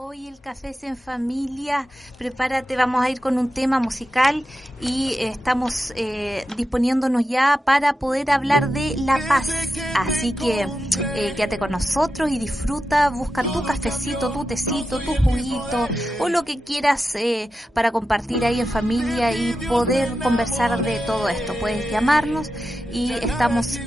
Hoy el café es en familia, prepárate, vamos a ir con un tema musical y eh, estamos eh, disponiéndonos ya para poder hablar de la paz. Así que eh, quédate con nosotros y disfruta, busca tu cafecito, tu tecito, tu juguito o lo que quieras eh, para compartir ahí en familia y poder conversar de todo esto. Puedes llamarnos y estamos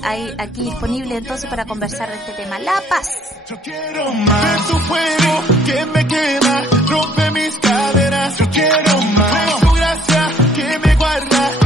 ahí aquí disponibles entonces para conversar de este tema, la paz. Yo quiero más de tu fuego que me quema, rompe mis caderas. Yo quiero más tu gracia que me guarda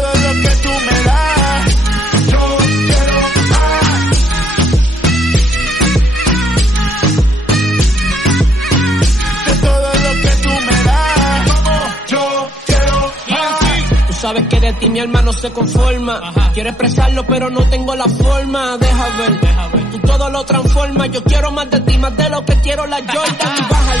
mi alma no se conforma. Quiero expresarlo, pero no tengo la forma. Deja ver, tú todo lo transformas. Yo quiero más de ti, más de lo que quiero la Jordan. Y bájale.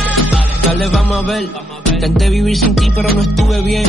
Dale, vamos a ver. Intenté vivir sin ti, pero no estuve bien.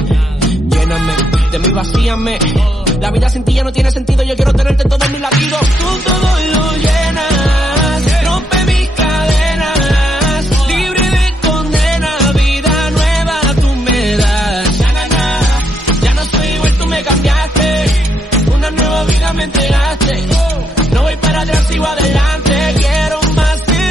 Lléname, de mí vacíame. La vida sin ti ya no tiene sentido. Yo quiero tenerte en todos mis latidos. Tú todo lo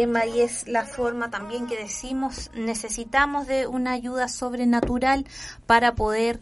lema y es la forma también que decimos, necesitamos de una ayuda sobrenatural para poder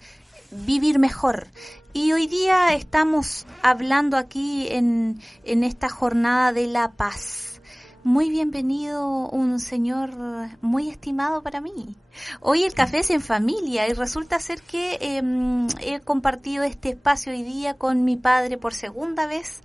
vivir mejor. Y hoy día estamos hablando aquí en, en esta jornada de la paz. Muy bienvenido, un señor muy estimado para mí. Hoy el café es en familia y resulta ser que em, he compartido este espacio hoy día con mi padre por segunda vez.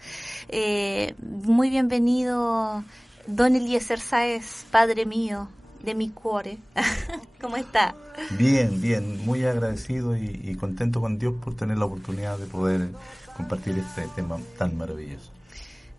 Eh, muy bienvenido, don Eliezer Sáez, padre mío, de mi cuore. ¿Cómo está? Bien, bien, muy agradecido y, y contento con Dios por tener la oportunidad de poder compartir este tema tan maravilloso.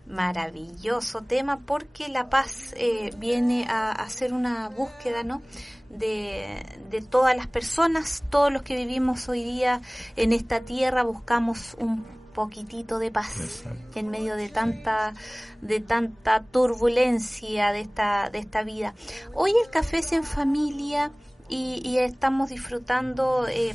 Maravilloso tema porque la paz eh, viene a hacer una búsqueda, ¿no? De, de todas las personas, todos los que vivimos hoy día en esta tierra buscamos un poquitito de paz Exacto. en medio de tanta de tanta turbulencia de esta de esta vida. Hoy el café es en familia y, y estamos disfrutando eh,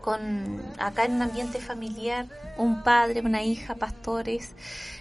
con acá en un ambiente familiar, un padre, una hija, pastores,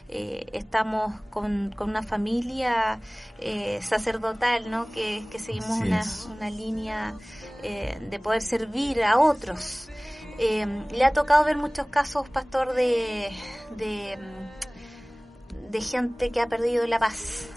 eh, estamos con, con, una familia eh, sacerdotal, ¿no? Que, seguimos una, una, línea eh, de poder servir a otros. Le ha tocado ver muchos casos, pastor, de, de, de gente que ha perdido la paz.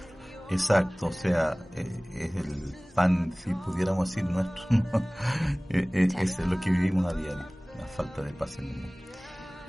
Exacto, o sea, es el pan, si pudiéramos decir nuestro, es, lo que vivimos a diario, la falta de paz en el mundo.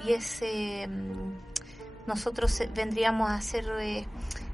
Y ese nosotros vendríamos a ser eh,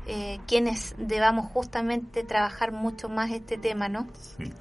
eh, quienes debamos justamente trabajar mucho más este tema, ¿no?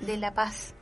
De la paz.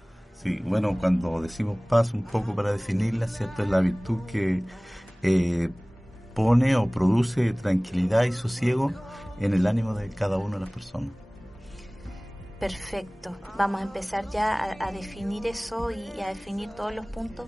Sí, bueno, cuando decimos paz, un poco para definirla, ¿cierto? Es la virtud que eh, pone o produce tranquilidad y sosiego en el ánimo de cada una de las personas. Perfecto. Vamos a empezar ya a, definir eso y, a definir todos los puntos.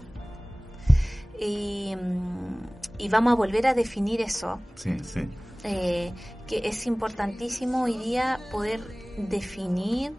Y, mm, y vamos a volver a definir eso. Sí, sí. Eh, que es importantísimo hoy día poder definir,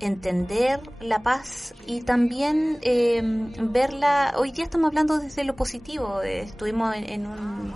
entender la paz y también eh, verla. Hoy día estamos hablando desde lo positivo. Eh, estuvimos en, un.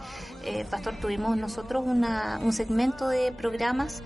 Pastor, tuvimos nosotros una, un segmento de programas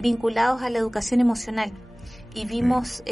vinculados a la educación emocional y vimos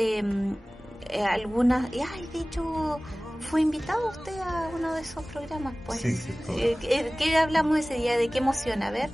algunas. Ay, de hecho ¿Fue invitado usted a uno de esos programas? Pues? Sí, sí, eh, ¿Qué, hablamos ese día? ¿De qué emoción? A ver,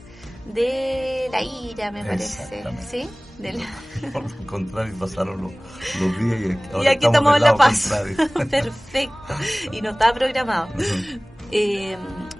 de la ira, me parece. ¿Sí? De la... Por lo contrario, pasaron los, días y, ahora y aquí estamos, en La Paz. Perfecto. Y no estaba programado. Eh,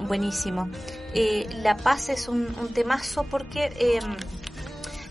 buenísimo. Eh, la paz es un, un temazo porque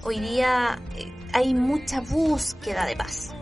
hoy día hay mucha búsqueda de paz.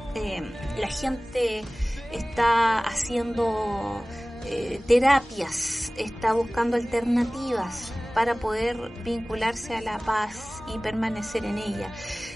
la gente está haciendo eh, terapias, está buscando alternativas para poder vincularse a la paz y permanecer en ella.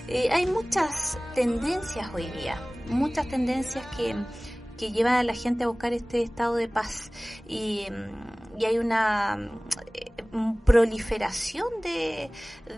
Eh, hay muchas tendencias hoy día, muchas tendencias que, que llevan a la gente a buscar este estado de paz y, y hay una eh, proliferación de,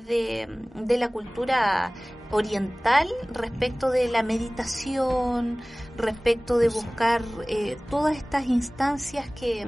de, la cultura oriental respecto de la meditación, respecto de buscar eh, todas estas instancias que,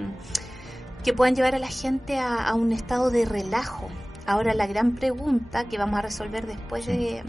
que puedan llevar a la gente a, un estado de relajo. Ahora la gran pregunta que vamos a resolver después de,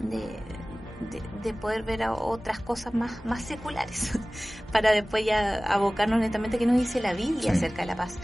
de, poder ver otras cosas más, más seculares, para después ya abocarnos netamente que nos dice la Biblia acerca de la paz.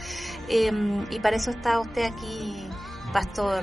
Em, y para eso está usted aquí, pastor,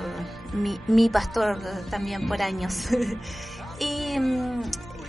mi, mi pastor también por años. y,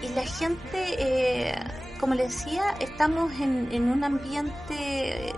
y, la gente, eh, como le decía, estamos en, en un ambiente eh,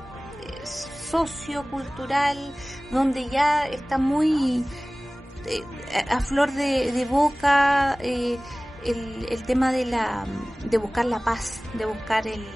sociocultural donde ya está muy eh, a flor de, boca eh, el, tema de la de buscar la paz, de buscar el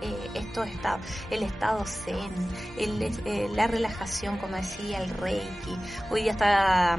eh, estos estados, el estado zen, el, la relajación, como decía, el reiki. Hoy día está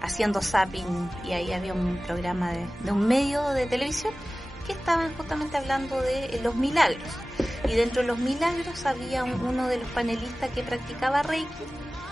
haciendo zapping y ahí había un programa de, un medio de televisión que estaban justamente hablando de los milagros. Y dentro de los milagros había uno de los panelistas que practicaba Reiki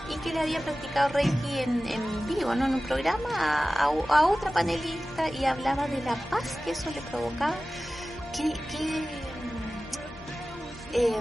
y que le había practicado Reiki en, vivo, ¿no? En un programa a, otra panelista y hablaba de la paz que eso le provocaba. Que, eh,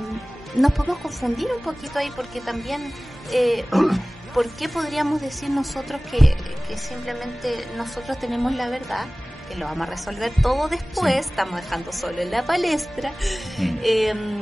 nos podemos confundir un poquito ahí porque también, eh, ¿por qué podríamos decir nosotros que, simplemente nosotros tenemos la verdad? que lo vamos a resolver todo después, estamos dejando solo en la palestra, em,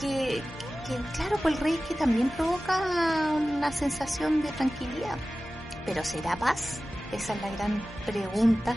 que, que claro, pues el Reiki también provoca una sensación de tranquilidad. Pero ¿será paz? Esa es la gran pregunta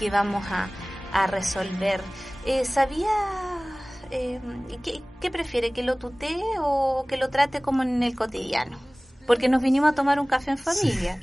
que vamos a, resolver. Eh, ¿Sabía eh, ¿qué, prefiere? ¿Que lo tutee o que lo trate como en el cotidiano? Porque nos vinimos a tomar un café en familia.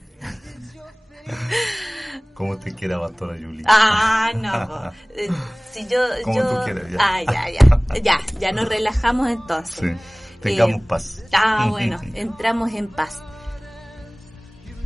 Como te quiera, Pastora Yuli. Ah, no. Eh, si yo, Como tú quieras, ya. Ah, ya, ya. Ya, ya nos relajamos entonces. Sí. Tengamos eh, paz. Ah, bueno, entramos en paz.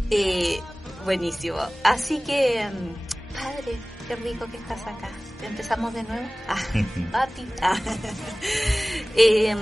Eh, buenísimo. Así que, mm, padre, qué rico que estás acá. Empezamos de nuevo. Ah, Pati. Ah. Em,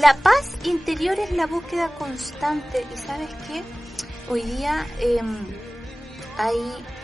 la paz interior es la búsqueda constante. ¿Y sabes qué? Hoy día em, hay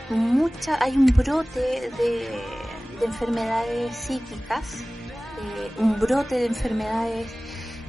mucha, hay un brote de, de enfermedades psíquicas eh, un brote de enfermedades,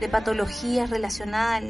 de patologías relacionadas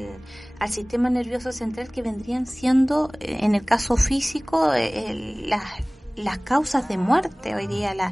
al, sistema nervioso central que vendrían siendo, eh, en el caso físico, eh, las las causas de muerte hoy día, la,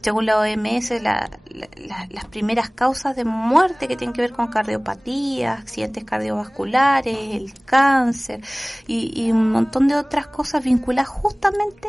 según la OMS, las primeras causas de muerte que tienen que ver con cardiopatía, accidentes cardiovasculares, el cáncer y, un montón de otras cosas vinculadas justamente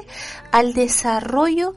al desarrollo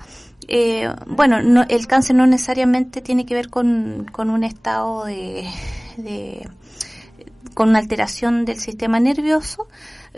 eh, bueno, no, el cáncer no necesariamente tiene que ver con, con un estado de, de, con una alteración del sistema nervioso,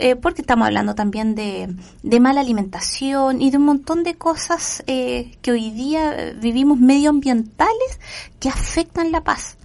eh, porque estamos hablando también de, de, mala alimentación y de un montón de cosas eh, que hoy día vivimos medioambientales que afectan la paz,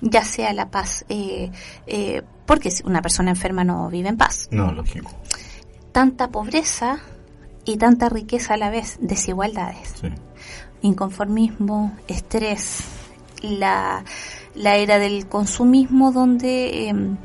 ya sea la paz, eh, porque una persona enferma no vive en paz. No, lógico. Tanta pobreza y tanta riqueza a la vez, desigualdades, inconformismo, estrés, la, la era del consumismo donde em,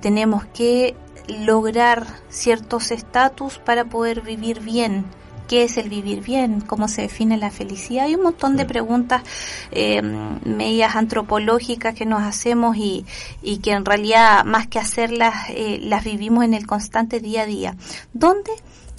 tenemos que lograr ciertos estatus para poder vivir bien. ¿Qué es el vivir bien? ¿Cómo se define la felicidad? Hay un montón de preguntas eh, medias antropológicas que nos hacemos y, y, que en realidad más que hacerlas eh, las vivimos en el constante día a día. ¿Dónde?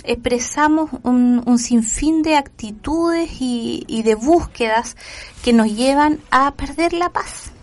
expresamos un, un, sinfín de actitudes y, y, de búsquedas que nos llevan a perder la paz.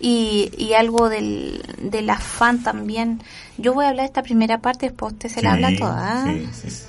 Y, y algo del, del afán también yo voy a hablar esta primera parte, después usted se la habla toda. Sí, sí,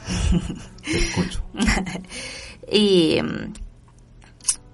Te escucho. y,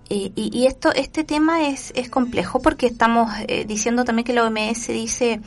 y, esto, este tema es, es complejo porque estamos eh, diciendo también que la OMS dice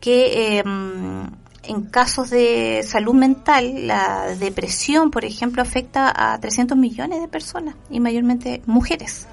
que em, en casos de salud mental, la depresión, por ejemplo, afecta a 300 millones de personas y mayormente mujeres.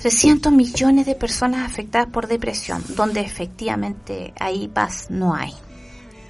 300 millones de personas afectadas por depresión, donde efectivamente ahí paz no hay.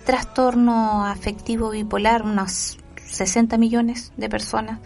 Trastorno afectivo bipolar, unos 60 millones de personas.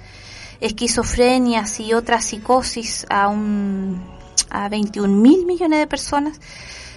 Esquizofrenias y otras psicosis a, un, a 21 mil millones de personas.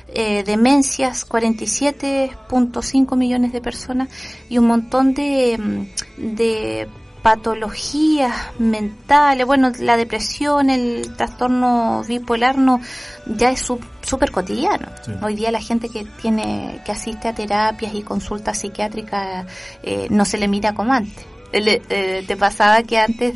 Eh, demencias 47.5 millones de personas y un montón de, de patologías mentales, bueno, la depresión, el trastorno bipolar no ya es súper cotidiano. Hoy día la gente que tiene que asiste a terapias y consultas psiquiátricas eh, no se le mira como antes. Eh, ¿Te pasaba que antes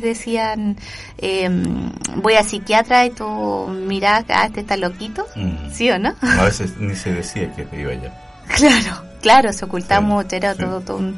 decían em, voy a psiquiatra y tú mirás, ah, este está loquito? Mm. ¿Sí o no? A veces ni se decía que te iba allá. Claro, claro, se ocultaba mucho, era todo, todo.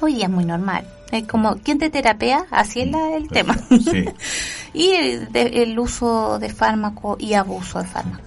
Hoy día es muy normal. Es como, ¿quién te terapea? Así es el tema. y el, uso de fármaco y abuso de fármaco.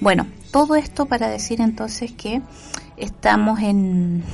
Bueno, todo esto para decir entonces que estamos en,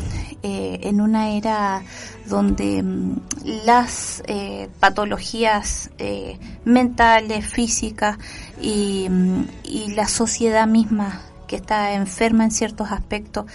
eh, en una era donde mm, las eh, patologías eh, mentales, físicas y, mm, y la sociedad misma que está enferma en ciertos aspectos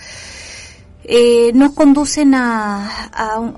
eh, nos conducen a,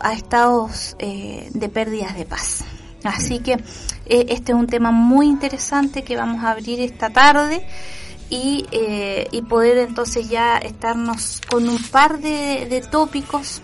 a, estados eh, de pérdidas de paz. Así que eh, este es un tema muy interesante que vamos a abrir esta tarde y, eh, y poder entonces ya estarnos con un par de, de tópicos.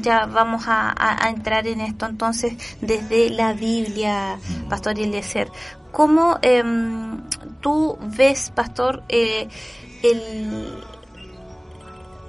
ya vamos a, a, entrar en esto entonces desde la Biblia, Pastor Eliezer. ¿Cómo em, tú ves, Pastor, el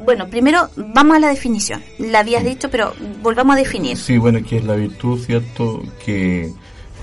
bueno, primero vamos a la definición. La habías dicho, pero volvamos a definir. Sí, bueno, que es la virtud, ¿cierto? Que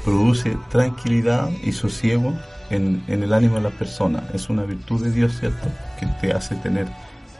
produce tranquilidad y sosiego en, el ánimo de las personas. Es una virtud de Dios, ¿cierto? Que te hace tener,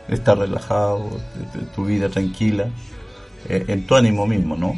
estar relajado, tu vida tranquila, eh, en tu ánimo mismo, ¿no?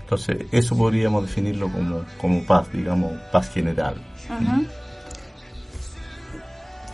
Entonces, eso podríamos definirlo como, como paz, digamos, paz general.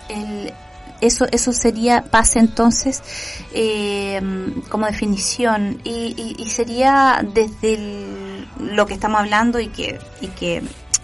el, eso eso sería paz entonces eh, como definición. Y, y, sería desde lo que estamos hablando y que y que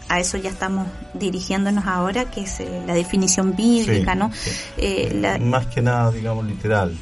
a eso ya estamos dirigiéndonos ahora que es eh, la definición bíblica no eh, más que nada digamos literal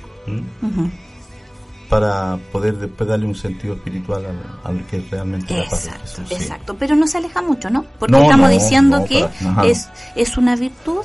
para poder después darle un sentido espiritual a, lo que es realmente la paz de Jesús. Exacto, pero no se aleja mucho, ¿no? Porque estamos diciendo que es, es una virtud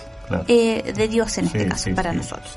eh, de Dios en este caso para nosotros.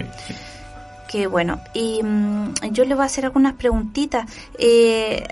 que bueno, y mm, yo le voy a hacer algunas preguntitas. Eh,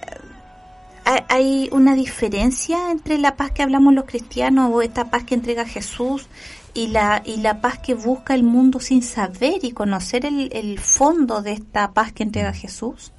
hay una diferencia entre la paz que hablamos los cristianos o esta paz que entrega Jesús y la, y la paz que busca el mundo sin saber y conocer el, el fondo de esta paz que entrega Jesús?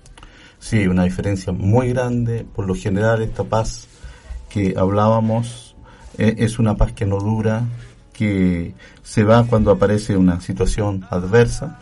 Sí, una diferencia muy grande. Por lo general, esta paz que hablábamos eh, es una paz que no dura, que se va cuando aparece una situación adversa,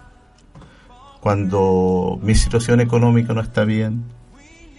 cuando mi situación económica no está bien.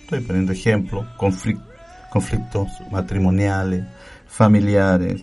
Estoy poniendo ejemplo, conflictos matrimoniales, familiares,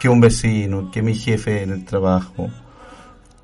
que un vecino, que mi jefe en el trabajo,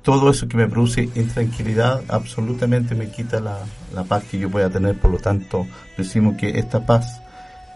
todo eso que me produce intranquilidad absolutamente me quita la, la paz que yo pueda tener. Por lo tanto, decimos que esta paz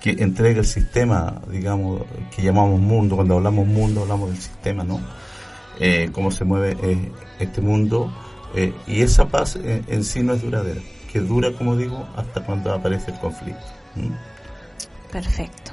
que entrega el sistema, digamos, que llamamos mundo, cuando hablamos mundo hablamos del sistema, ¿no? Eh, cómo se mueve eh, este mundo, eh, y esa paz en sí no es duradera, que dura, como digo, hasta cuando aparece el conflicto. Perfecto.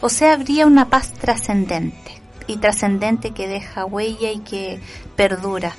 O sea, habría una paz trascendente y trascendente que deja huella y que perdura.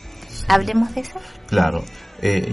¿Hablemos de eso? Claro.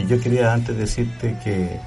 Yo quería antes decirte que,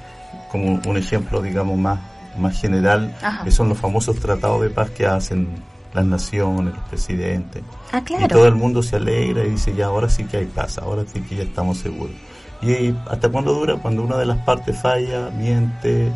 como un ejemplo, digamos, más, más general, que son los famosos tratados de paz que hacen las naciones, los presidentes. Ah, claro. Y todo el mundo se alegra y dice, ya, ahora sí que hay paz, ahora sí que ya estamos seguros. ¿Y hasta cuándo dura? Cuando una de las partes falla, miente,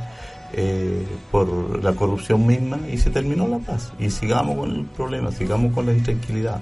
eh, por la corrupción misma y se terminó la paz. Y sigamos con el problema, sigamos con la intranquilidad,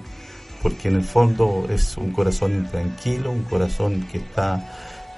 porque en el fondo es un corazón intranquilo, un corazón que está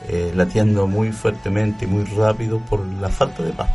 eh, latiendo muy fuertemente y muy rápido por la falta de paz.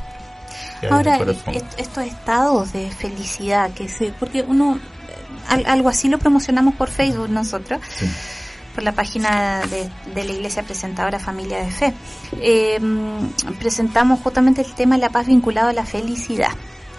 Ahora, estos estados de felicidad, que se, porque uno, algo así lo promocionamos por Facebook nosotros por la página de, la Iglesia Presentadora Familia de Fe. Eh, presentamos justamente el tema de la paz vinculado a la felicidad.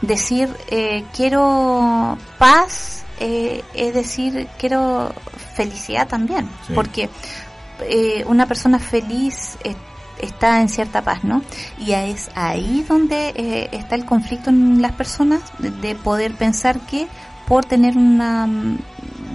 Decir, eh, quiero paz, eh, es decir, quiero felicidad también, porque una persona feliz está en cierta paz, ¿no? Y es ahí donde está el conflicto en las personas, de poder pensar que por tener una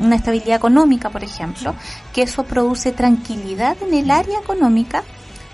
una estabilidad económica, por ejemplo, que eso produce tranquilidad en el área económica,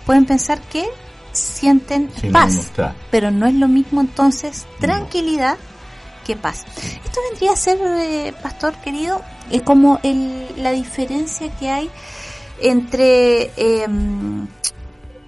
pueden pensar que sienten paz, pero no es lo mismo entonces tranquilidad que paz. Esto vendría a ser, eh, pastor querido, es como el, la diferencia que hay entre em,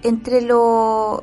entre lo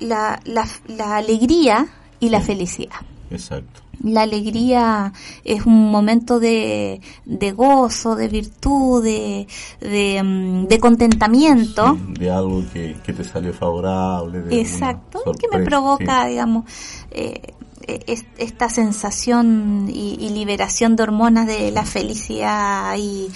la, la, la alegría y la felicidad. Exacto. La alegría es un momento de, de gozo, de virtud, de, de, mm, contentamiento. de algo que, te salió favorable. Exacto, que me provoca, digamos, eh, e, esta sensación y, y, liberación de hormonas de la felicidad ahí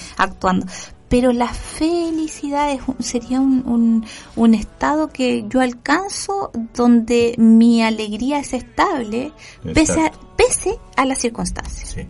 actuando pero la felicidad sería un, un, estado que yo alcanzo donde mi alegría es estable pese a, pese a las circunstancias.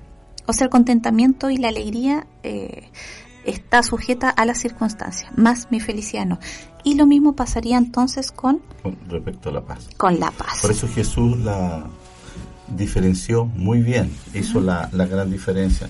O sea, el contentamiento y la alegría eh, está sujeta a las circunstancias, más mi felicidad no. Y lo mismo pasaría entonces con... Con respecto a la paz. Con la paz. Por eso Jesús la diferenció muy bien, hizo la, la gran diferencia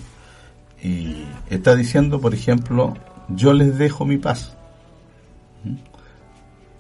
y está diciendo, por ejemplo, yo les dejo mi paz. ¿Mm?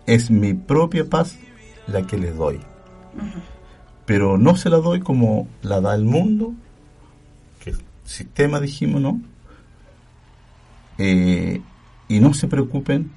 Es mi propia paz la que les doy. Pero no se la doy como la da el mundo, que sistema dijimos, ¿no? Eh, y no se preocupen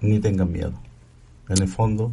ni tengan miedo. En el fondo,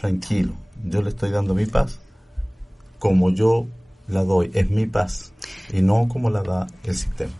tranquilo. Yo le estoy dando mi paz como yo la doy. Es mi paz y no como la da el sistema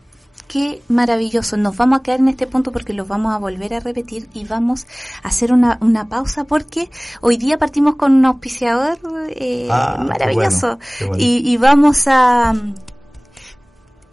qué maravilloso. Nos vamos a quedar en este punto porque lo vamos a volver a repetir y vamos a hacer una, una pausa porque hoy día partimos con un auspiciador eh, ah, maravilloso Y, y, vamos a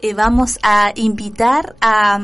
eh, vamos a invitar a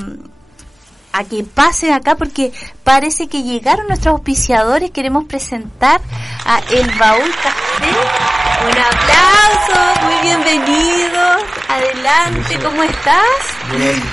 a que pasen acá porque parece que llegaron nuestros auspiciadores. Queremos presentar a El Baúl Café. Un aplauso, muy bienvenidos. Adelante, ¿cómo estás?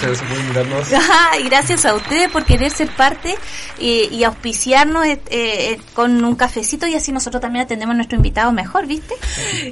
gracias por invitarnos. gracias a ustedes por querer ser parte y auspiciarnos eh, eh, con un cafecito y así nosotros también atendemos a nuestro invitado mejor, ¿viste?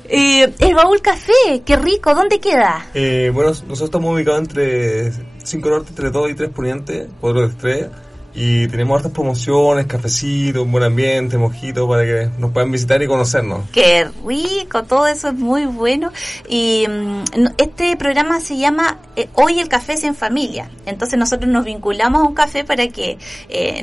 Eh, el Baúl Café, qué rico, ¿dónde queda? bueno, nosotros estamos ubicados entre 5 Norte, 3 2 y 3 Poniente, Pueblo de Estrella. Y tenemos hartas promociones, cafecitos, un buen ambiente, mojitos para que nos puedan visitar y conocernos. Qué rico, todo eso es muy bueno. Y mm, este programa se llama eh, Hoy el café es en familia. Entonces nosotros nos vinculamos a un café para que eh,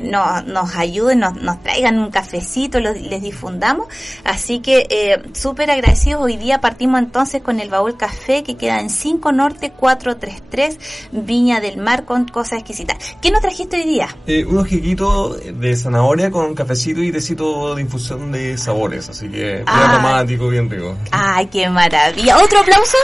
nos, nos ayuden, nos, nos traigan un cafecito, les difundamos. Así que eh, súper agradecidos. Hoy día partimos entonces con el baúl café que queda en 5 Norte 433 Viña del Mar con cosas exquisitas. ¿Qué nos trajiste hoy día? Eh, unos jiquitos de zanahoria con cafecito y tecito de infusión de sabores, así que bien Ah. aromático, bien rico. Ay, qué maravilla. ¿Otro aplauso?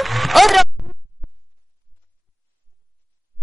¿Otro?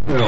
Bueno,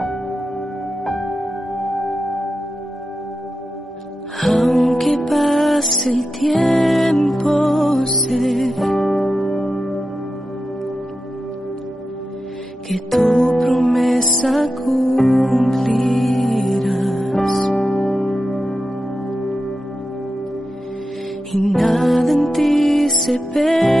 ti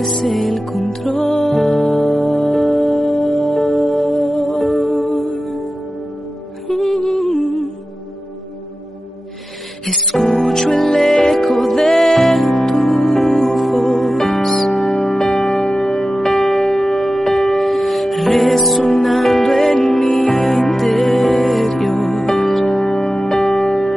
pierdes el control.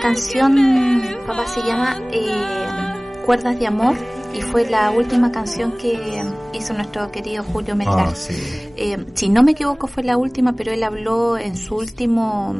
Esta canción, papá, se llama eh, Cuerdas de Amor y fue la última canción que hizo nuestro querido Julio Melgar. Ah, sí. Eh, si no me equivoco fue la última, pero él habló en su último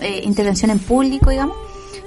eh, intervención en público, digamos,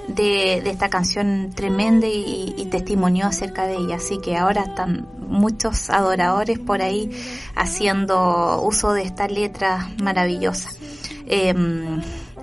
de, de esta canción tremenda y, y testimonió acerca de ella. Así que ahora están muchos adoradores por ahí haciendo uso de esta letra maravillosa. Eh,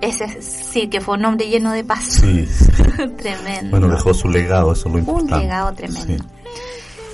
ese sí que fue un hombre lleno de paz. Sí, tremendo. Bueno, dejó su legado, eso es lo un importante. legado tremendo. Sí.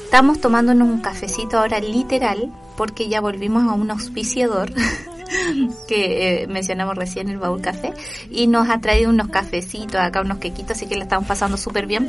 Estamos tomándonos un cafecito ahora literal porque ya volvimos a un auspiciador que eh, mencionamos recién el baúl café y nos ha traído unos cafecitos acá unos quequitos así que la estamos pasando súper bien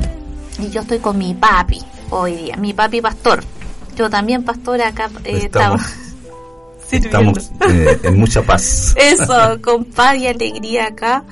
y yo estoy con mi papi hoy día mi papi pastor yo también pastor acá eh, Estamos- estamos sirviendo. Estamos eh, en mucha paz. Eso, con paz y alegría acá.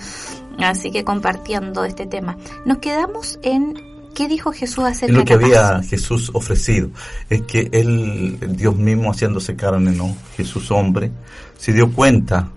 Así que compartiendo este tema. Nos quedamos en qué dijo Jesús Es acerca lo que de había. Jesús ofrecido. Es que él, Dios mismo haciéndose carne, ¿no? Jesús hombre, se dio cuenta.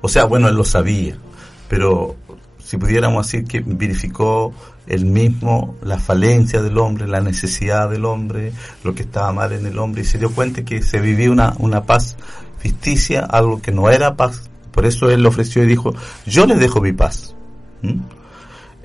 O sea, bueno, él lo sabía. Pero si pudiéramos decir que verificó él mismo la falencia del hombre, la necesidad del hombre, lo que estaba mal en el hombre, y se dio cuenta que se vivía una, una paz ficticia, algo que no era paz. Por eso él lo ofreció y dijo, yo les dejo mi paz.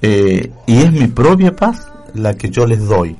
Eh, y es mi propia paz la que yo les doy.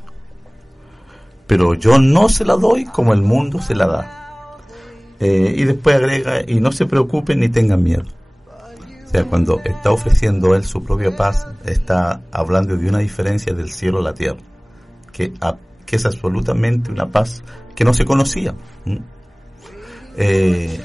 Pero yo no se la doy como el mundo se la da. Eh, y después agrega, y no se preocupen ni tengan miedo. Sea, cuando está ofreciendo él su propia paz, está hablando de una diferencia del cielo a la tierra, que, es absolutamente una paz que no se conocía. Eh,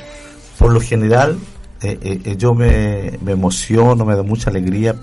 por lo general, eh, eh, yo me, me emociono, me da mucha alegría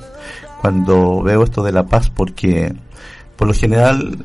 cuando veo esto de la paz, porque por lo general,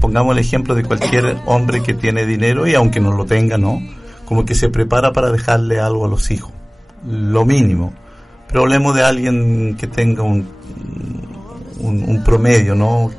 pongamos el ejemplo de cualquier hombre que tiene dinero y aunque no lo tenga, ¿no? Como que se prepara para dejarle algo a los hijos, lo mínimo. Pero hablemos de alguien que tenga un, un, un promedio, ¿no?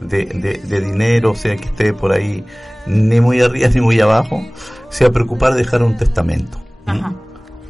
De, de, de dinero, o sea, que esté por ahí ni muy arriba ni muy abajo, se va a preocupar de dejar un testamento.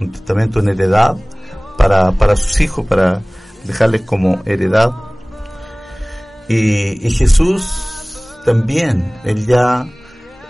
un testamento en heredad para, para sus hijos, para dejarles como heredad. Y, y Jesús también, él ya,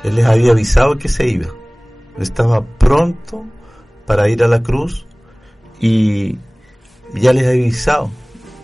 él les había avisado que se iba. Estaba pronto para ir a la cruz y ya les había avisado.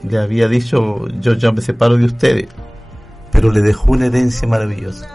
Le había dicho, yo ya me separo de ustedes. Pero le dejó una herencia maravillosa.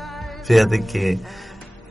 Fíjate que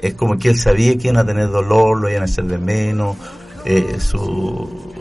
es como que él sabía que iban a tener dolor, lo iban a hacer de menos, eh, su,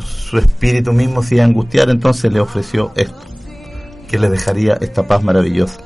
su espíritu mismo se iba a angustiar, entonces le ofreció esto, que le dejaría esta paz maravillosa.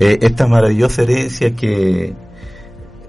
Eh, esta maravillosa herencia que,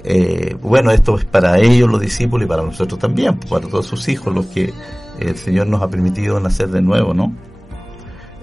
eh, bueno, esto es para ellos, los discípulos, y para nosotros también, para todos sus hijos, los que el Señor nos ha permitido nacer de nuevo, ¿no?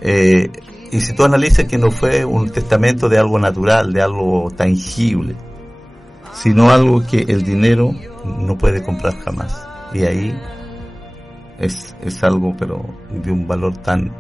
Eh, y si tú analizas que no fue un testamento de algo natural, de algo tangible, sino algo que el dinero no puede comprar jamás. Y ahí es, es algo, pero de un valor tan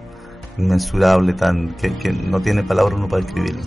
inmensurable, tan que, que no tiene palabras uno para escribirlo.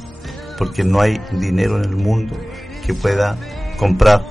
Porque no hay dinero en el mundo que pueda comprar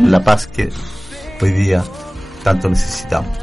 la paz que hoy día tanto necesitamos.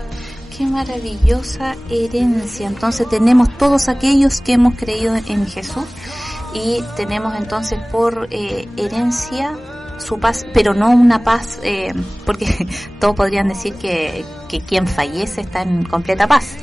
Qué maravillosa herencia. Entonces tenemos todos aquellos que hemos creído en Jesús y tenemos entonces por eh, herencia su paz, pero no una paz, eh, porque todos podrían decir que, que quien fallece está en completa paz.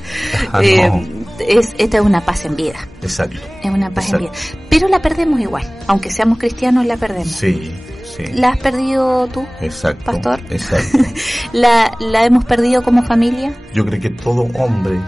Ah, Eh, no. es, esta es una paz en vida, Exacto. es una paz en vida. Pero la perdemos igual, aunque seamos cristianos la perdemos. Sí, sí. ¿La has perdido tú? Exacto. Pastor? Exacto. ¿La, ¿La hemos perdido como familia? Yo creo que todo hombre,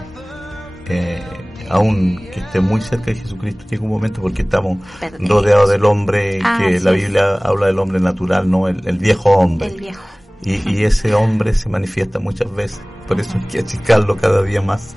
eh, aun que esté muy cerca de Jesucristo, llega un momento porque estamos rodeados del hombre, Ah, que sí. la Biblia habla del hombre natural, no el, el viejo hombre. El viejo. Y, y ese hombre se manifiesta muchas veces. Por eso hay que achicarlo cada día más.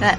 Ah,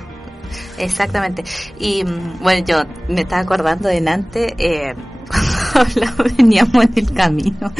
Exactamente. Y mm, bueno, yo me estaba acordando de Nante, eh, cuando veníamos en el camino.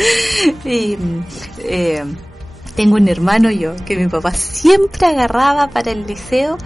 Y eh, tengo un hermano yo que mi papá siempre agarraba para el liceo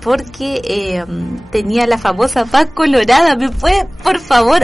porque eh, tenía la famosa paz colorada. ¿Me puede, por favor?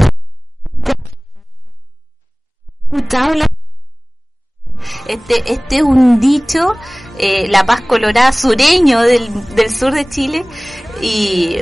Este, este es un dicho, eh, la paz colorada sureño del, del sur de Chile. Y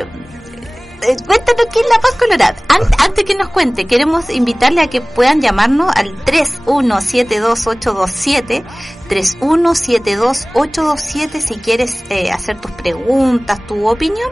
eh, cuéntanos qué es la paz colorada. An- antes que nos cuente, queremos invitarle a que puedan llamarnos al 3172827, 3172827 si quieres eh, hacer tus preguntas, tu opinión.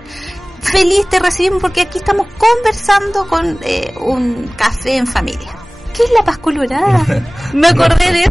Feliz te recibimos porque aquí estamos conversando con eh, un café en familia. ¿Qué es la paz colorada? Me acordé de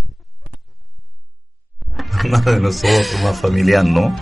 más de nosotros, más familiar, ¿no?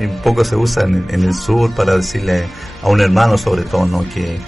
Un poco se usa en, en el sur para decirle a un hermano sobre todo, ¿no? Que,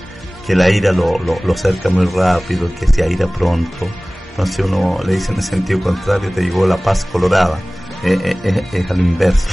que la ira lo, lo, lo cerca muy rápido, que se aira pronto. Entonces uno le dice en el sentido contrario, te llegó la paz colorada. Eh, eh, eh, es al inverso.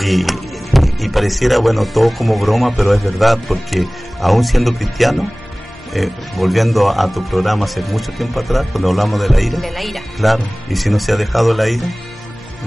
Y, y pareciera, bueno, todo como broma, pero es verdad, porque aún siendo cristiano, eh, volviendo a, a tu programa hace mucho tiempo atrás, cuando hablamos de la ira, de la ira. Claro, y si no se ha dejado la ira,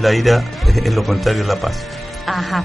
la ira es, es lo contrario de la paz. Ajá.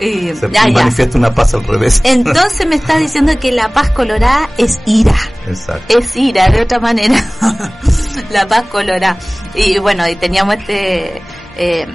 Eh, Se ya, ya. manifiesta una paz al revés. Entonces me estás diciendo que la paz colorada es ira. Exacto. Es ira, de otra manera. la paz colorada. Y bueno, y teníamos este, eh,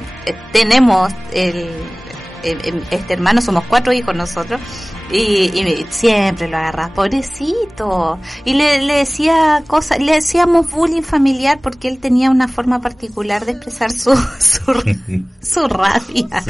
tenemos el- este hermano, somos cuatro hijos nosotros, y, y siempre lo agarra, pobrecito. Y le, le decía cosas, le decíamos bullying familiar porque él tenía una forma particular de expresar su, su, su rabia.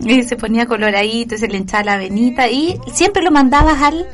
Y se ponía coloradito, se le hinchaba la venita y siempre lo mandabas al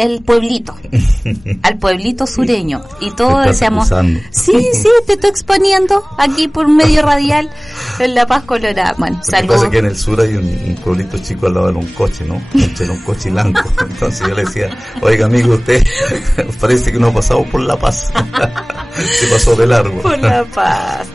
el pueblito, al pueblito sureño. Y todos decíamos, sí, sí, te estoy exponiendo aquí por un medio radial en La Paz Colorada. Bueno, Lo que saludos. pasa es que en el sur hay un, un pueblito chico al lado de un coche, ¿no? Un coche y blanco. Entonces yo le decía, oiga amigo, usted parece que no ha pasado por La Paz. Se pasó de largo. Por La Paz.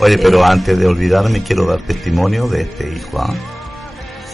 Oye, pero antes de olvidarme quiero dar testimonio de este hijo, ¿ah?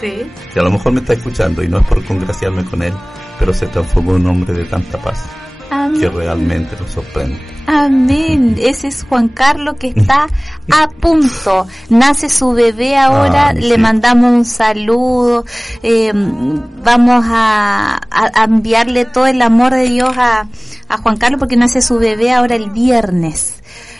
Sí. que a lo mejor me está escuchando y no es por congraciarme con él, pero se transformó en un hombre de tanta paz que Amén. realmente nos sorprende. Amén. Ese es Juan Carlos que está a punto. Nace su bebé ahora. Ah, Le sí. mandamos un saludo. Eh, vamos a enviarle todo el amor de Dios a, a Juan Carlos porque nace su bebé ahora el viernes.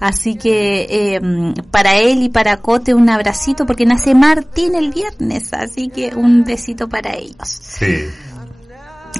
Así que eh, para él y para Cote un abracito porque nace Martín el viernes. Así que un besito para ellos. Sí.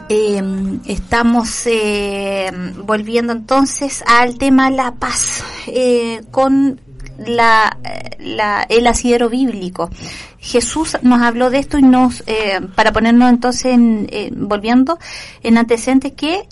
Eh, estamos eh, volviendo entonces al tema la paz eh, con la, la- el asidero bíblico. Jesús nos habló de esto y nos, eh, para ponernos entonces en, eh, volviendo en antecedentes que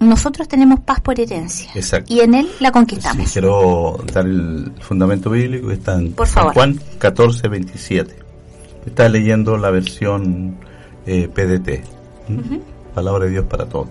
nosotros tenemos paz por herencia Exacto. y en él la Sí, conquistamos. quiero dar el fundamento bíblico que está en Por San favor. Juan 14, 27. Está leyendo la versión eh, PDT. ¿m? Palabra de Dios para todos.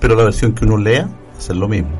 Pero la versión que uno lea es lo mismo.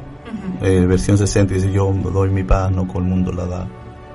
Eh, versión 60 dice yo doy mi paz, no con el mundo la da,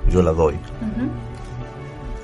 yo la doy.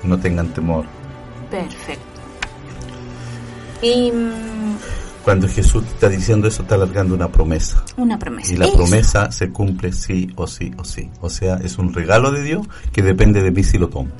No tengan temor. Perfecto. Y mm, Cuando Jesús está diciendo eso, está alargando una promesa. una promesa. Y la Eso. promesa se cumple sí o sí o sí. O sea, es un regalo de Dios que depende de mí si lo tomo.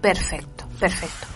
Perfecto, perfecto.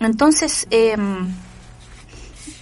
Entonces, eh,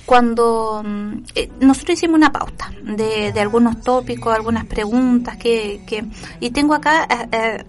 cuando mm, eh, nosotros hicimos una pauta de, de algunos tópicos, algunas preguntas que, que y tengo acá eh, eh,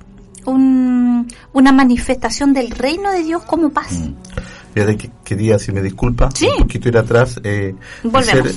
un- una manifestación del reino de Dios como paz. Mm. Fíjate que quería, si me disculpa, Sí. un poquito ir atrás, eh,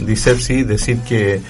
decir sí, decir que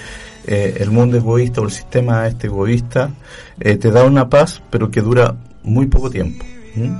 eh, el mundo egoísta o el sistema este egoísta eh, te da una paz, pero que dura muy poco tiempo. ¿m?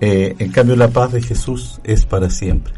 Eh, en cambio, la paz de Jesús es para siempre.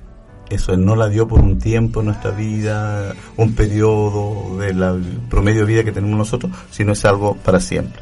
Eso Él no la dio por un tiempo en nuestra vida, un periodo de la promedio de vida que tenemos nosotros, sino es algo para siempre.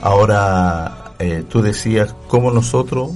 Ahora, eh, tú decías cómo nosotros,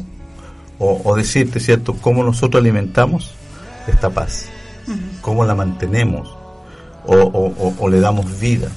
o, o decirte, ¿cierto?, cómo nosotros alimentamos esta paz, cómo la mantenemos, o, o- o- o le damos vida.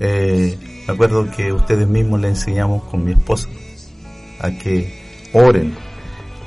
Eh, me acuerdo que ustedes mismos le enseñamos con mi esposa a que oren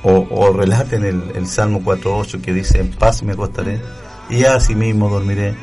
o, relaten el, el Salmo 4.8 que dice, en paz me acostaré y así mismo dormiré,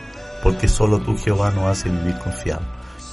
porque solo tú Jehová nos hace vivir confiado.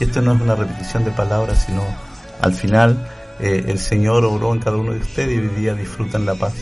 Y esto no es una repetición de palabras, sino al final eh, el Señor obró en cada uno de ustedes y hoy día disfrutan la paz,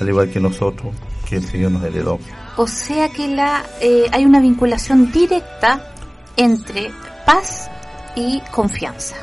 al igual que nosotros, que el Señor nos heredó. O sea que la, eh, hay una vinculación directa entre paz y confianza.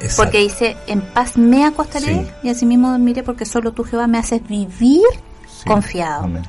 Exacto. Porque dice, en paz me acostaré Sí. y asimismo dormiré porque solo tú Jehová me haces vivir Sí. confiado. Amén.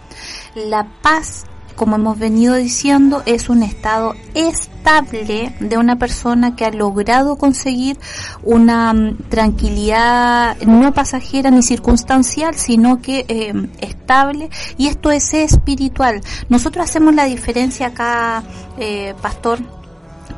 La paz, como hemos venido diciendo, es un estado estable de una persona que ha logrado conseguir una mm, tranquilidad no pasajera ni circunstancial, sino que eh, estable. Y esto es espiritual. Nosotros hacemos la diferencia acá, eh, pastor,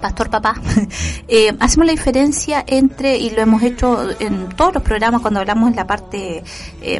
Pastor Papá, eh, hacemos la diferencia entre, y lo hemos hecho en todos los programas cuando hablamos en la parte eh,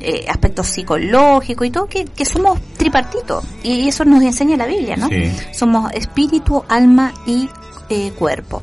eh, aspectos psicológicos y todo, que, que somos tripartitos. Y eso nos enseña la Biblia, ¿no? Sí. Somos espíritu, alma y eh, cuerpo.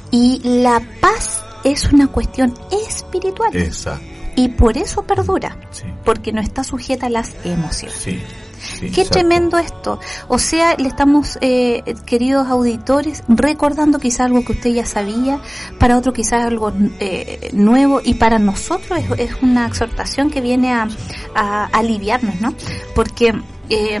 Y la paz es una cuestión espiritual. Exacto. Y por eso perdura. Sí. Porque no está sujeta a las emociones. Sí. Sí, Qué exacto. tremendo esto. O sea, le estamos, eh, queridos auditores, recordando quizás algo que usted ya sabía, para otro quizás algo eh, nuevo y para nosotros es, es una exhortación que viene a, a aliviarnos, ¿no? Porque eh,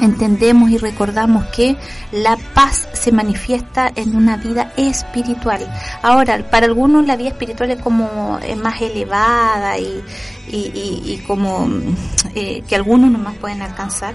entendemos y recordamos que la paz se manifiesta en una vida espiritual. Ahora, para algunos la vida espiritual es como eh, más elevada y, y, y- y como eh, que algunos nomás pueden alcanzar.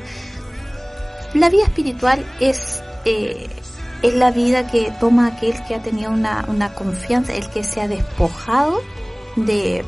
La vida espiritual es, eh, es la vida que toma aquel que ha tenido una, una confianza, el que se ha despojado de,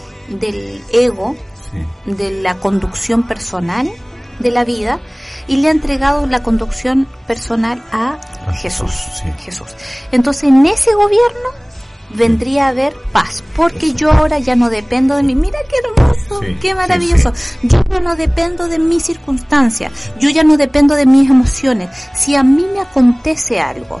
del ego, Sí. de la conducción personal de la vida y le ha entregado la conducción personal a A Jesús. Jesús, sí. Jesús. Entonces en ese gobierno vendría a haber paz, porque yo ahora ya no dependo de mí. Mira qué hermoso, Sí, qué sí, maravilloso. Yo ya no dependo de mis circunstancias, yo ya no dependo de mis emociones. Si a mí me acontece algo,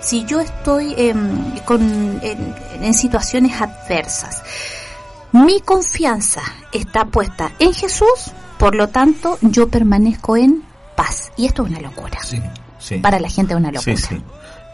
si yo estoy em, con, en, en situaciones adversas, mi confianza está puesta en Jesús, por lo tanto yo permanezco en paz. Y esto es una locura. Sí. Sí. Para la gente es una locura. Sí, sí.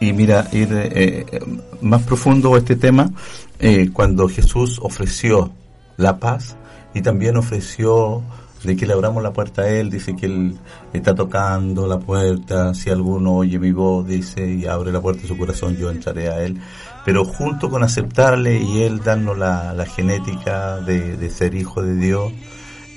Y mira, ir eh, eh, más profundo este tema, eh, cuando Jesús ofreció la paz y también ofreció de que le abramos la puerta a Él, dice que Él está tocando la puerta, si alguno oye mi voz, dice, y abre la puerta de su corazón, yo entraré a Él. Pero junto con aceptarle y Él darnos la, la genética de, de ser hijo de Dios,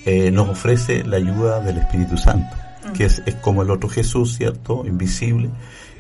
eh, nos ofrece la ayuda del Espíritu Santo, que es, es como el otro Jesús, ¿cierto? Invisible,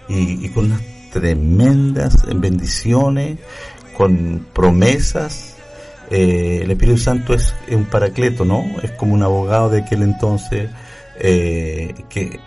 y, con unas tremendas bendiciones, con promesas. Eh, el Espíritu Santo es, un paracleto, ¿no? Es como un abogado de aquel entonces eh, que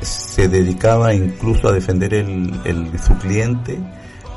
se dedicaba incluso a defender el, el- su cliente,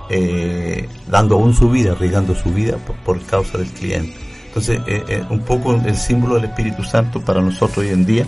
eh, dando aún su vida, arriesgando su vida por, por causa del cliente. Entonces, eh, un poco el símbolo del Espíritu Santo para nosotros hoy en día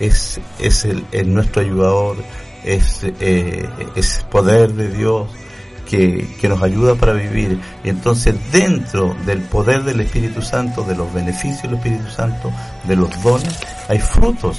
es, es el, el nuestro ayudador, es, eh, es poder de Dios que, que nos ayuda para vivir. Y entonces, dentro del poder del Espíritu Santo, de los beneficios del Espíritu Santo, de los dones, hay frutos,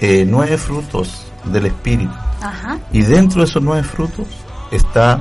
eh, nueve frutos del Espíritu. Ajá. Y dentro de esos nueve frutos está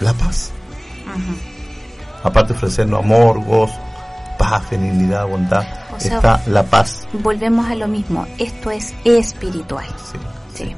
la paz. Aparte de ofrecernos amor, gozo, paz, benignidad, bondad, O sea, está la paz. Volvemos a lo mismo. Esto es espiritual. Sí. Sí.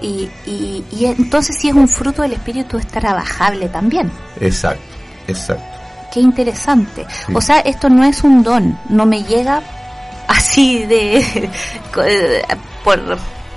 Y, y, y entonces si es un fruto del espíritu es trabajable también. Exacto, exacto. Qué interesante. Sí. O sea, esto no es un don, no me llega así de por,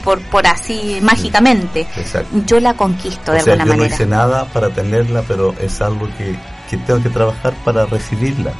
por, por así mágicamente. Exacto. Yo la conquisto de sea, alguna yo no manera. hice nada para tenerla, pero es algo que, que tengo que trabajar para recibirla.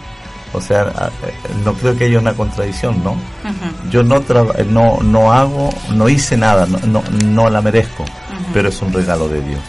O sea, eh, no creo que haya una contradicción, ¿no? Yo no traba- no no hago, no hice nada, no no, no la merezco, pero es un regalo de Dios.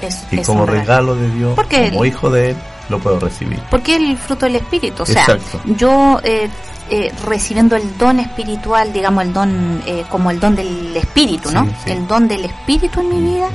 es- Y es como regalo. regalo de Dios, Porque como hijo de Él, lo puedo recibir. Porque el fruto del espíritu, o sea, Exacto. yo eh, eh, recibiendo el don espiritual, digamos el don eh, como el don del espíritu, ¿no? Sí, sí. El don del espíritu en mi vida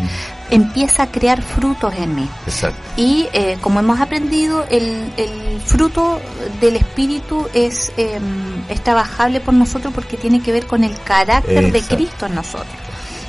empieza a crear frutos en mí. Exacto. Y eh, como hemos aprendido, el, el fruto del espíritu es, eh, es trabajable por nosotros porque tiene que ver con el carácter de. Cristo en nosotros.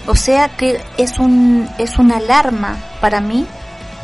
O sea que es un es una alarma para mí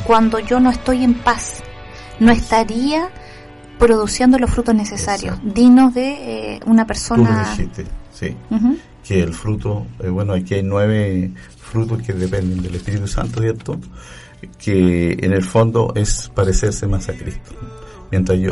cuando yo no estoy en paz. No estaría produciendo los frutos necesarios, Exacto. dignos de eh, una Tú lo persona. dijiste, sí. Que el fruto, eh, bueno, aquí hay nueve frutos que dependen del Espíritu Santo, ¿cierto? que en el fondo es parecerse más a Cristo. Mientras yo,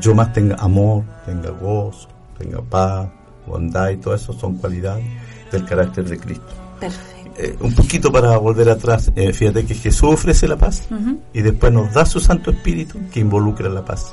yo más tenga amor, tenga gozo, tenga paz, bondad y todo eso son cualidades del carácter de Cristo. Perfecto. Eh, un poquito para volver atrás, eh, fíjate que Jesús ofrece la paz Ujú. y después nos da su Santo Espíritu que involucra la paz.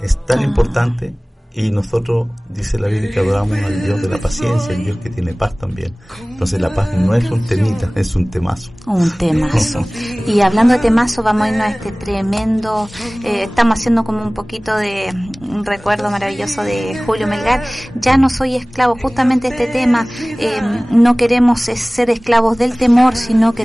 Es tan Ah. importante y nosotros, dice la Biblia, que adoramos al Dios de la paciencia, el Dios que tiene paz también. Entonces la paz no es un temita, es un temazo. Un temazo. Y hablando de temazo, vamos a irnos a este tremendo. eh, estamos haciendo como un poquito de un recuerdo maravilloso de Julio Melgar. Ya no soy esclavo, justamente este tema. eh, no queremos ser esclavos del temor, sino que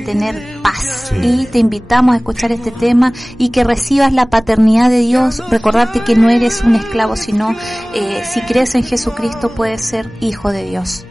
tener paz. Sí. Y te invitamos a escuchar este tema y que recibas la paternidad de Dios. Recordarte que no eres un esclavo, sino eh, si crees en Jesucristo, puedes ser hijo de Dios.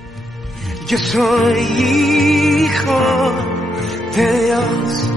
Yo soy hijo de Dios.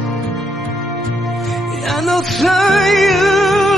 Ya no soy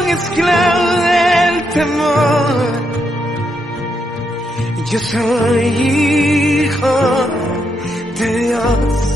un esclavo del temor. Yo soy hijo de Dios.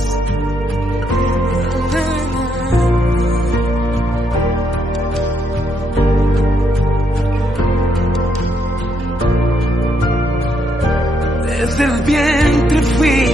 Desde el vientre fui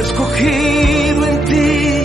escogido en ti.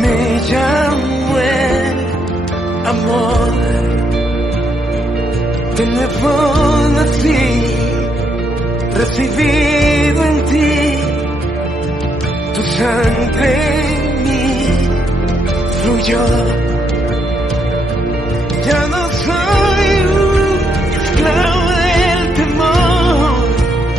Me llamo el amor. De nuevo nací, recibido en ti. Tu sangre en mí fluyó. Ya no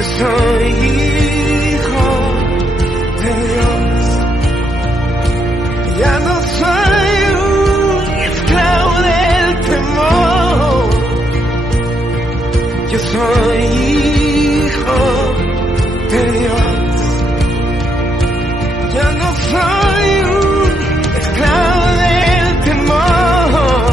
Yo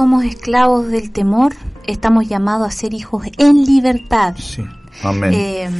somos esclavos del temor, estamos llamados a ser hijos en libertad. Sí. Amén. Eh,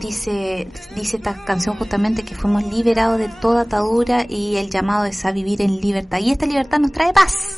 dice, dice esta canción justamente que fuimos liberados de toda atadura y el llamado es a vivir en libertad. Y esta libertad nos trae paz.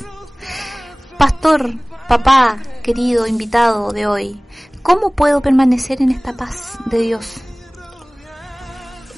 Pastor, papá, querido invitado de hoy, ¿cómo puedo permanecer en esta paz de Dios?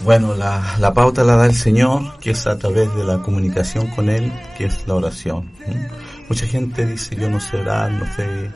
Bueno, la, la pauta la da el Señor, que es a través de la comunicación con Él, que es la oración. Mucha gente dice, yo no sé orar, no sé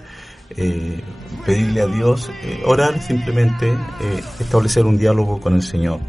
eh, pedirle a Dios. Eh, orar simplemente eh, establecer un diálogo con el Señor.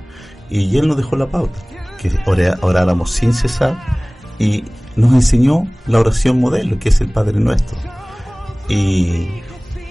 Y Él nos dejó la pauta, que oráramos sin cesar, y nos enseñó la oración modelo, que es el Padre Nuestro. Y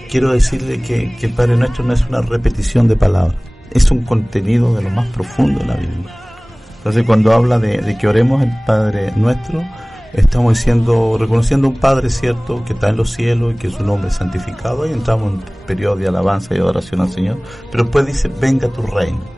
quiero decirle que, que el Padre Nuestro no es una repetición de palabras, es un contenido de lo más profundo de la Biblia. Entonces cuando habla de, de que oremos el Padre Nuestro, estamos diciendo, reconociendo un Padre cierto que está en los cielos y que su nombre es santificado, y entramos en un periodo de alabanza y adoración al Señor, pero después dice, venga tu reino.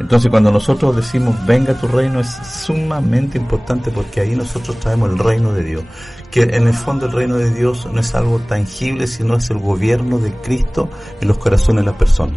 Entonces cuando nosotros decimos venga tu reino es sumamente importante porque ahí nosotros traemos el reino de Dios. Que en el fondo el reino de Dios no es algo tangible, sino es el gobierno de Cristo en los corazones de las personas.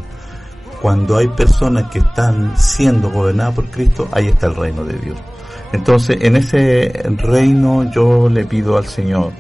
Cuando hay personas que están siendo gobernadas por Cristo, ahí está el reino de Dios. Entonces en ese reino yo le pido al Señor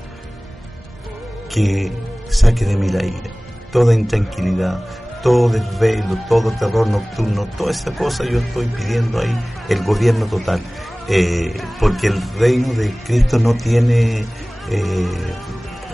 que saque de mí la ira, toda intranquilidad, todo desvelo, todo terror nocturno, toda esa cosa yo estoy pidiendo ahí el gobierno total, eh, porque el reino de Cristo no tiene, eh,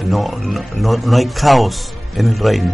no, no, no, hay caos en el reino,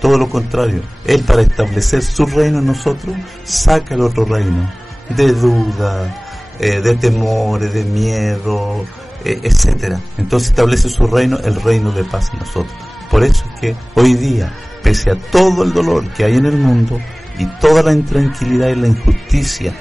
todo lo contrario, Él para establecer su reino en nosotros saca el otro reino de duda, eh, de temores, de miedo, eh, etcétera. Entonces establece su reino, el reino de paz en nosotros. Por eso es que hoy día, pese a todo el dolor que hay en el mundo y toda la intranquilidad y la injusticia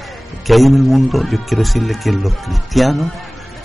que hay en el mundo, yo quiero decirle que los cristianos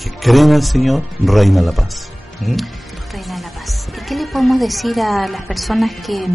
que creen al Señor, reina la paz. ¿Mm? Reina la paz. ¿Y qué le podemos decir a las personas que,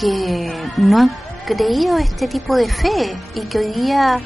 que no han creído este tipo de fe y que hoy día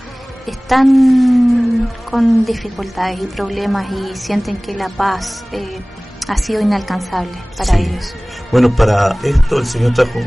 están con dificultades y problemas y sienten que la paz eh, ha sido inalcanzable para Sí. ellos? Bueno, para esto el Señor trajo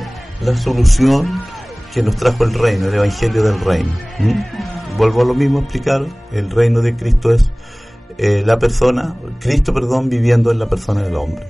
la solución que nos trajo el reino, el Evangelio del reino. ¿Mm? Vuelvo a lo mismo a explicar, el reino de Cristo es eh, la persona, Cristo, perdón, viviendo en la persona del hombre.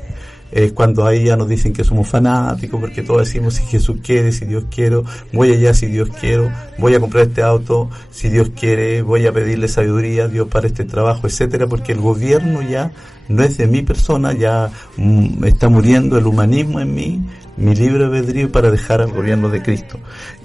Es cuando ahí ya nos dicen que somos fanáticos, porque todos decimos si Jesús quiere, si Dios quiero, voy allá si Dios quiero, voy a comprar este auto si Dios quiere, voy a pedirle sabiduría a Dios para este trabajo, etcétera, porque el gobierno ya no es de mi persona, ya mm, está muriendo el humanismo en mí, mi libre albedrío para dejar al gobierno de Cristo.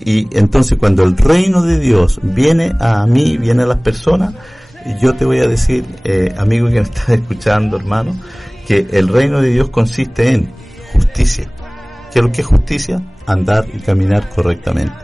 Y entonces cuando el reino de Dios viene a mí, viene a las personas, yo te voy a decir, eh, amigo que me estás escuchando, hermano, que el reino de Dios consiste en justicia. ¿Qué es lo que es justicia? Andar y caminar correctamente.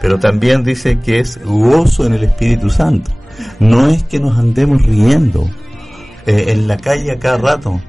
Pero también dice que es gozo en el Espíritu Santo. No es que nos andemos riendo eh, en la calle a cada rato,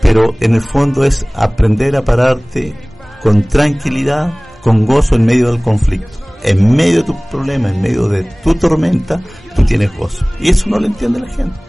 pero en el fondo es aprender a pararte con tranquilidad, con gozo en medio del conflicto. En medio de tu problema, en medio de tu tormenta, tú tienes gozo. Y eso no lo entiende la gente.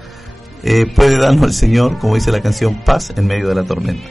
Eh, puede darnos el Señor, como dice la canción, paz en medio de la tormenta.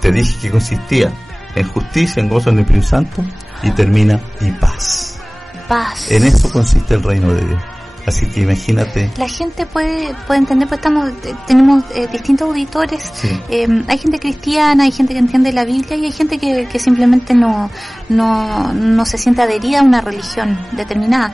Te dije que consistía en justicia, en gozo en el Espíritu Santo y termina y paz. Paz. En eso consiste el reino de Dios. Así que imagínate, La gente puede, puede entender, pues estamos, eh, tenemos eh, distintos auditores. Sí. Eh, hay gente cristiana, hay gente que entiende la Biblia y hay gente que, que simplemente no, no, no se siente adherida a una religión determinada.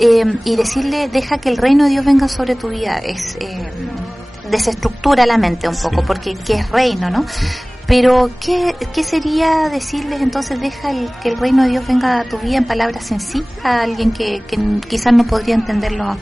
Eh, y decirle, deja que el reino de Dios venga sobre tu vida, es eh, desestructura la mente un Sí. poco, porque ¿qué es reino, no? Pero, ¿qué, ¿qué sería decirles entonces, deja el- que el reino de Dios venga a tu vida en palabras sencillas a alguien que, que quizás no podría entenderlo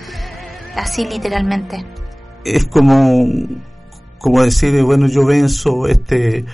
así literalmente? es como, como decir, bueno, yo venzo este,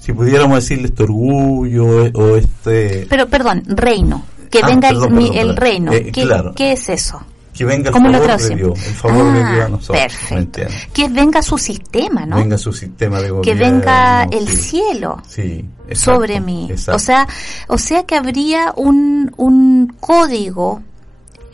si pudiéramos decirle este orgullo o este, Pero, perdón, reino. Que Ah, venga el- perdón, perdón, el, reino. Eh, ¿Qué, claro. qué es eso? que venga el ¿Cómo lo favor de? Dios, el favor de Ah, Dios a nosotros. ¿me Perfecto. Que venga su sistema, ¿no? Venga su sistema de que gobierno. venga el sí. cielo Sí, exacto, sobre mí. exacto. O sea, o sea que habría un, un código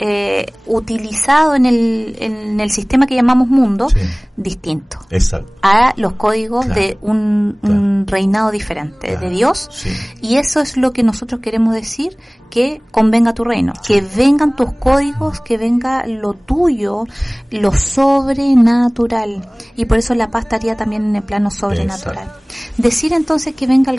eh, utilizado en el, en el sistema que llamamos mundo Sí. distinto Exacto. a los códigos Claro, de un, un reinado diferente Claro, de Dios sí. y eso es lo que nosotros queremos decir que convenga tu reino que vengan tus códigos que venga lo tuyo lo sobrenatural y por eso la paz estaría también en el plano sobrenatural decir entonces que venga el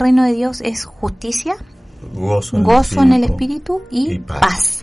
reino de Dios es justicia Gozo en gozo en el espíritu. espíritu y, y paz. paz.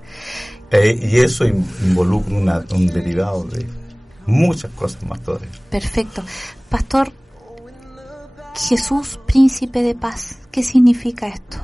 Eh, y eso in- involucra una- un derivado de muchas cosas más todavía. Perfecto. Pastor, Jesús, príncipe de paz, ¿qué significa esto?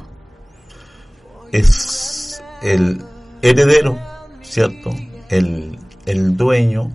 Es el heredero, ¿cierto? El, el dueño,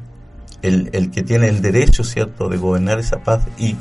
el, el que tiene el derecho, ¿cierto?, de gobernar esa paz y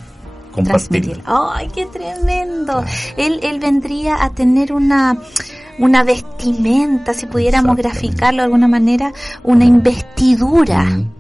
compartirla. ¡Ay, qué tremendo! Él, él vendría a tener una, una vestimenta, si pudiéramos graficarlo de alguna manera, una investidura. Mm.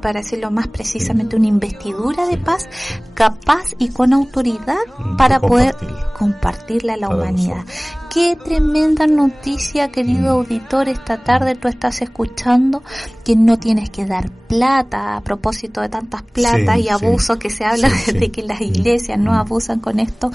para decirlo más precisamente, una investidura de paz capaz y con autoridad para de poder compartirla. a la humanidad. Qué tremenda noticia, querido Mm. auditor, esta tarde tú estás escuchando que no tienes que dar plata a propósito de tantas platas Sí, y sí. abusos que se habla Sí, de que las Mm, iglesias no mm. abusan con esto.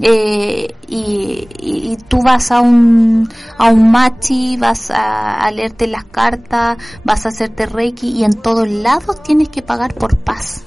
Eh, y, y- y tú vas a un, a un machi, vas a, a leerte las cartas, vas a hacerte reiki y en todos lados tienes que pagar por paz.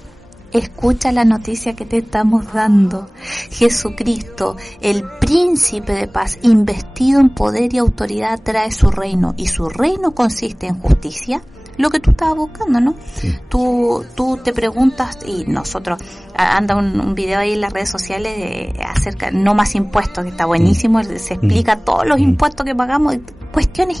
Escucha la noticia que te estamos dando. Jesucristo, el príncipe de paz, investido en poder y autoridad, trae su reino. Y su reino consiste en justicia, lo que tú estabas buscando, ¿no? Sí. Tú, tú te preguntas, y nosotros, anda un, un video ahí en las redes sociales de acerca, no más impuestos, que está buenísimo, se explica todos los Mm. impuestos que pagamos, cuestiones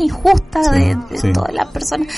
injustas Sí, de, de sí. todas las personas.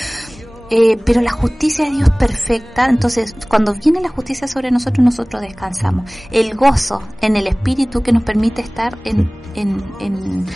Eh, pero la justicia de Dios perfecta, entonces cuando viene la justicia sobre nosotros, nosotros descansamos. El gozo en el espíritu que nos permite estar en, en, en,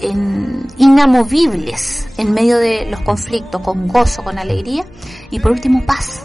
en inamovibles en medio de los conflictos, con gozo, con alegría. Y por último, paz.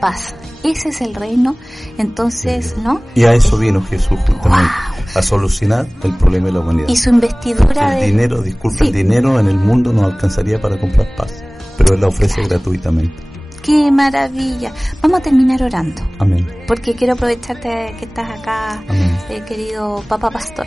paz. Ese es el reino. Entonces, ¿no? Y a eso vino Jesús justamente, a solucionar el problema de la humanidad. Y su investidura el de... dinero, disculpe, Sí. el dinero en el mundo no alcanzaría para comprar paz, pero Él la ofrece gratuitamente. ¡Qué maravilla! Vamos a terminar orando. Amén. Porque quiero aprovecharte que estás acá, eh, querido papá pastor.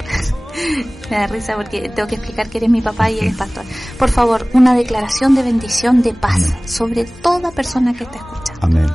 Me da risa porque tengo que explicar que eres mi papá y eres pastor. Por favor, una declaración de bendición, de paz Amén. sobre toda persona que te escucha. Amén.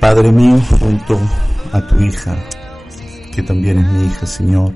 Padre mío, junto a tu hija, que también es mi hija, Señor,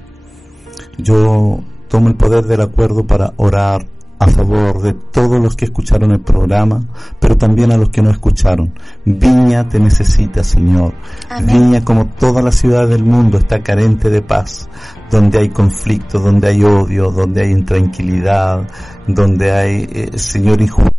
yo tomo el poder del acuerdo para orar a favor de todos los que escucharon el programa, pero también a los que no escucharon. Viña te necesita, Señor. Amén. Viña, como todas las ciudades del mundo, está carente de paz, donde hay conflicto, donde hay odio, donde hay intranquilidad, donde hay, eh, Señor, injusticia.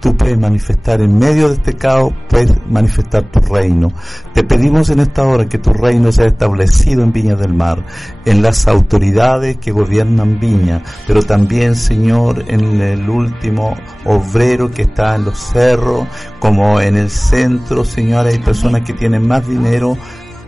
Tú puedes manifestar en medio de este caos, puedes manifestar tu reino. Te pedimos en esta hora que tu reino sea establecido en Viña del Mar, en las autoridades que gobiernan Viña, pero también, Señor, en el último obrero que está en los cerros, como en el centro, Señor, hay personas que tienen más dinero,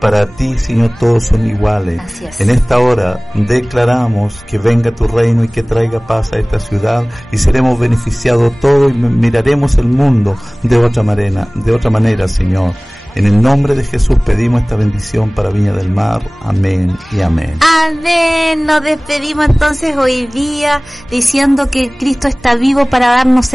para ti, Señor, todos son iguales. Es. En esta hora declaramos que venga tu reino y que traiga paz a esta ciudad y seremos beneficiados todos y miraremos el mundo de otra manera, de otra manera, Señor. En el nombre de Jesús pedimos esta bendición para Viña del Mar. Amén y amén. Amén. Nos despedimos entonces hoy día diciendo que Cristo está vivo para darnos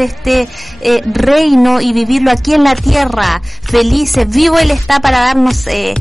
este eh, reino y vivirlo aquí en la tierra. Felices, vivo Él está para darnos eh,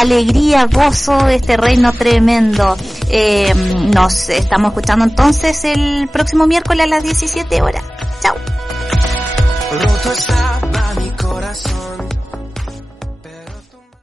alegría, gozo, este reino tremendo. Eh, nos estamos escuchando entonces el próximo miércoles a las 17 horas. Chao. Roto